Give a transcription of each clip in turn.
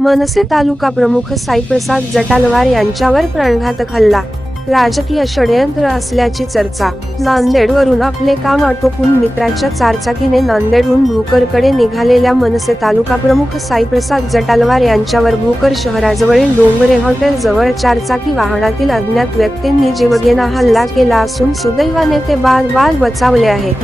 मनसे तालुका प्रमुख साईप्रसाद जटालवार यांच्यावर प्राणघातक हल्ला. राजकीय षडयंत्र असल्याची चर्चा. नांदेडवरून आपले काम आटोपून मित्राच्या चारचाकीने नांदेडहून भोकरकडे निघालेल्या मनसे तालुका प्रमुख साईप्रसाद जटालवार यांच्यावर भूकर शहराजवळील डोंगरे हॉटेल जवळ चारचाकी वाहनातील अज्ञात व्यक्तींनी जीवघेणा हल्ला केला असून सुदैवाने ते बाद बाद बचावले आहेत.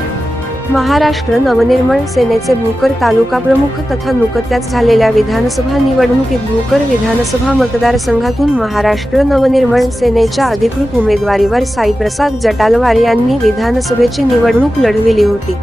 महाराष्ट्र नवनिर्माण सेनेचे भोकर तालुका प्रमुख तथा नुकत्याच झालेल्या विधानसभा निवडणुकीत भोकर विधानसभा मतदारसंघातून महाराष्ट्र नवनिर्माण सेनेच्या अधिकृत उमेदवारीवर साईप्रसाद जटालवार यांनी विधानसभेची निवडणूक लढविली होती.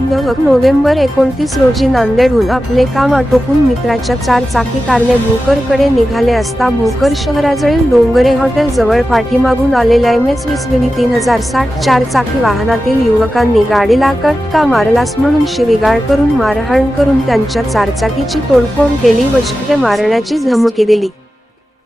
नोव्हेंबर एकोणतीस रोजी नांदेडहून आपले काम आटोपून मित्राच्या चार चाकी कारने भोकरकडे निघाले असता भोकर शहराजवळील डोंगरे हॉटेल जवळ पाठीमागून आलेल्या एम एस वीस तीन हजार साठ चार चाकी वाहनातील युवकांनी गाडीला कटका मारलास म्हणून शिवीगाळ करून मारहाण करून त्यांच्या चारचाकीची तोडफोड केली व चिठ्ठे मारण्याची धमकी दिली.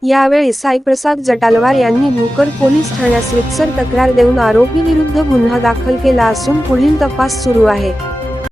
यावेळी साईप्रसाद जटालवार यांनी भोकर पोलीस ठाण्यास रितसर तक्रार देऊन आरोपी विरुद्ध गुन्हा दाखल केला असून पुढील तपास सुरू आहे.